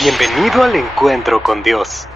Bienvenido al encuentro con Dios.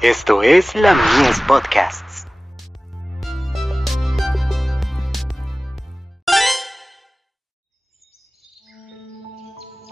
Esto es la Mies Podcasts.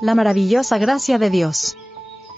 La maravillosa gracia de Dios.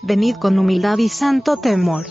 Venid con humildad y santo temor.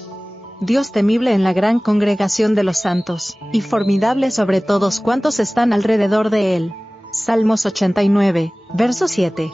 Dios temible en la gran congregación de los santos, y formidable sobre todos cuantos están alrededor de él. Salmos 89, verso 7.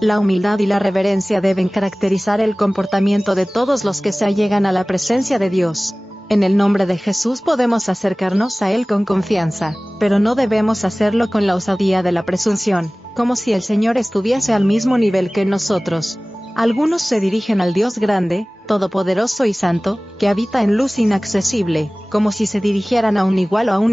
La humildad y la reverencia deben caracterizar el comportamiento de todos los que se allegan a la presencia de Dios. En el nombre de Jesús podemos acercarnos a Él con confianza, pero no debemos hacerlo con la osadía de la presunción, como si el Señor estuviese al mismo nivel que nosotros. Algunos se dirigen al Dios grande, todopoderoso y santo, que habita en luz inaccesible, como si se dirigieran a un igual o a un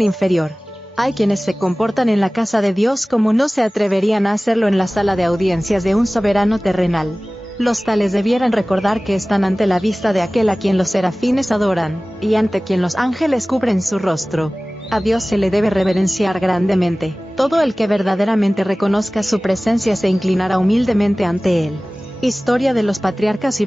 inferior. Hay quienes se comportan en la casa de Dios como no se atreverían a hacerlo en la sala de audiencias de un soberano terrenal. Los tales debieran recordar que están ante la vista de aquel a quien los serafines adoran, y ante quien los ángeles cubren su rostro. A Dios se le debe reverenciar grandemente. Todo el que verdaderamente reconozca su presencia se inclinará humildemente ante Él. Historia de los Patriarcas y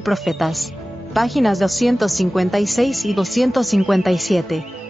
Profetas. Páginas 256 y 257.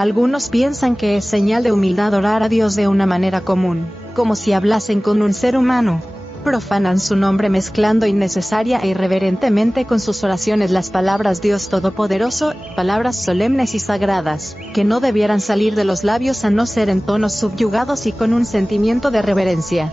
Algunos piensan que es señal de humildad orar a Dios de una manera común, como si hablasen con un ser humano. Profanan su nombre mezclando innecesaria e irreverentemente con sus oraciones las palabras Dios Todopoderoso, palabras solemnes y sagradas, que no debieran salir de los labios a no ser en tonos subyugados y con un sentimiento de reverencia.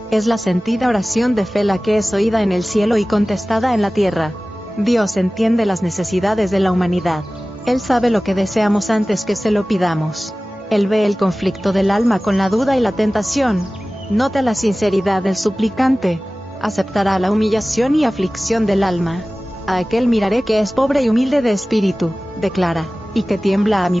Es la sentida oración de fe la que es oída en el cielo y contestada en la tierra. Dios entiende las necesidades de la humanidad. Él sabe lo que deseamos antes que se lo pidamos. Él ve el conflicto del alma con la duda y la tentación. Nota la sinceridad del suplicante. Aceptará la humillación y aflicción del alma. A aquel miraré que es pobre y humilde de espíritu, declara, y que tiembla a mi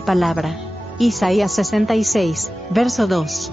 palabra. Isaías 66, verso 2.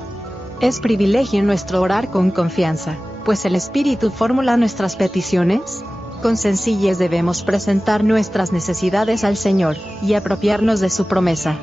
Es privilegio nuestro orar con confianza, pues el Espíritu formula nuestras peticiones, con sencillez debemos presentar nuestras necesidades al Señor, y apropiarnos de su promesa.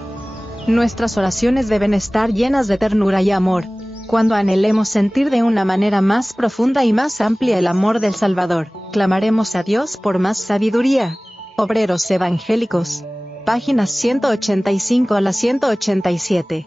Nuestras oraciones deben estar llenas de ternura y amor. Cuando anhelemos sentir de una manera más profunda y más amplia el amor del Salvador, clamaremos a Dios por más sabiduría. Obreros Evangélicos. Páginas 185 a la 187.